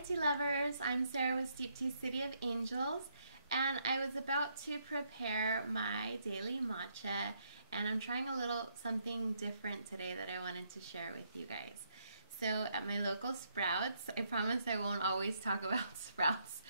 tea lovers, I'm Sarah with Steeped Tea City of Angels and I was about to prepare my daily matcha and I'm trying a little something different today that I wanted to share with you guys. So at my local Sprouts, I promise I won't always talk about Sprouts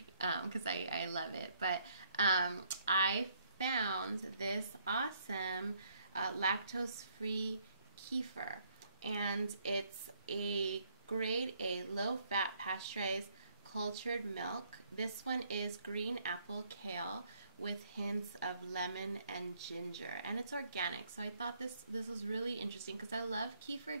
because um, I, I love it, but um, I found this awesome uh, lactose-free kefir and it's a grade A low-fat pasteurized cultured milk. This one is green apple kale with hints of lemon and ginger and it's organic so I thought this this was really interesting because I love kefir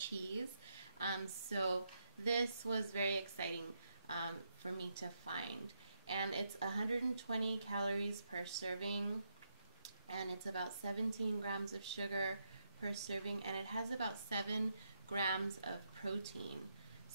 cheese um, so this was very exciting um, for me to find and it's 120 calories per serving and it's about 17 grams of sugar per serving and it has about 7 grams of protein.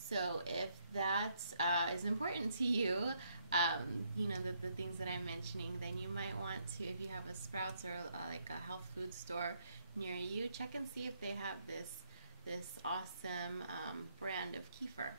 So if that uh, is important to you, um, you know, the, the, things that I'm mentioning, then you might want to, if you have a Sprouts or uh, like a health food store near you, check and see if they have this, this awesome um, brand of kefir.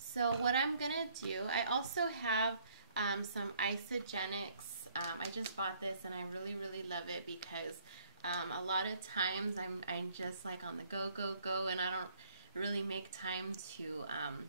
So what I'm going to do, I also have um, some Isagenix. Um, I just bought this and I really, really love it because um, a lot of times I'm, I'm just like on the go, go, go, and I don't really make time to um,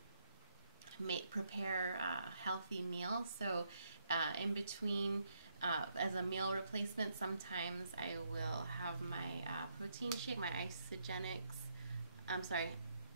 make prepare uh, healthy meals. So uh, in between, uh, as a meal replacement, sometimes I will have my uh, protein shake, my isogenics. I'm sorry,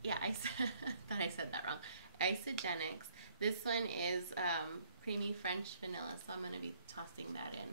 yeah, I thought I said that wrong. Isogenics. This one is um, creamy French vanilla, so I'm going to be tossing that in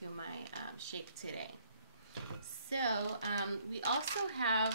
to my um, shake today. So um, we also have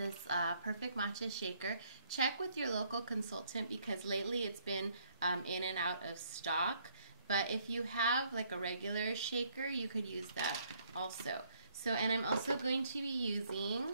this uh, Perfect Matcha Shaker. Check with your local consultant because lately it's been um, in and out of stock. But if you have like a regular shaker, you could use that also. So, and I'm also going to be using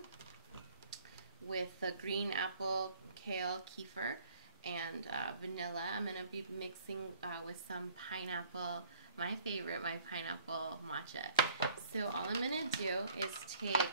with the green apple kale kefir and uh, vanilla. I'm going to be mixing uh, with some pineapple, my favorite, my pineapple matcha. So all I'm going to do is take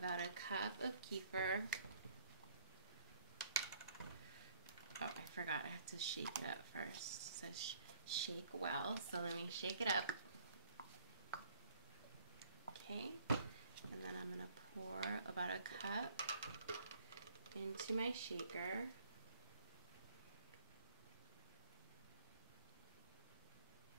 about a cup of kefir. Oh, I forgot I have to shake it up first. Says shake well, so let me shake it up. Okay, and then I'm going to pour about a cup into my shaker.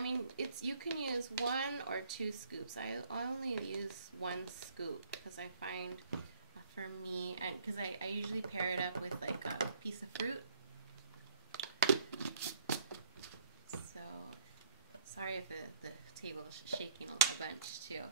I mean, it's you can use one or two scoops. I, only use one scoop because I find uh, for me, because I, I, I usually pair it up with like a piece of fruit. So, sorry if the, the table is shaking a little bunch too.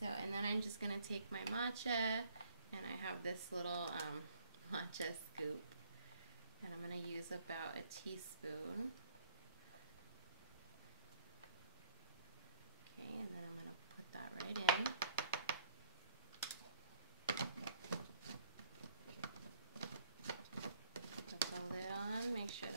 So, and then I'm just going to take my matcha, and I have this little um, matcha scoop, and I'm going to use about a teaspoon.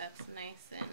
That's nice and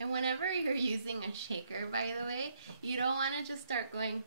and whenever you're using a shaker, by the way, you don't want to just start going,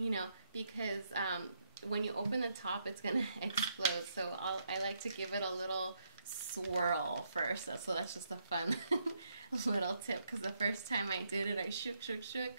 you know, because um, when you open the top, it's going to explode. So I'll, I like to give it a little swirl first. So that's just a fun little tip because the first time I did it, I shook, shook, shook,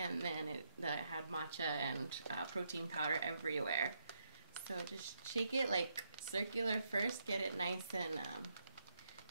and then it, I had matcha and uh, protein powder everywhere. So just shake it like circular first, get it nice and um,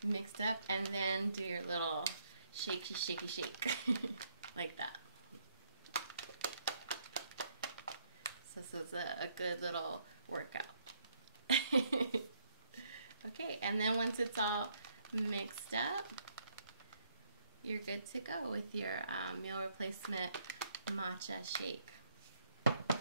mixed up, and then do your little shaky, shaky, shake, like that. So this is a, a good little workout. okay, and then once it's all mixed up, you're good to go with your um, meal replacement matcha shake.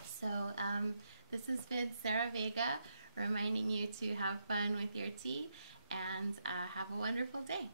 So um, this has been Sarah Vega reminding you to have fun with your tea and uh, have a wonderful day.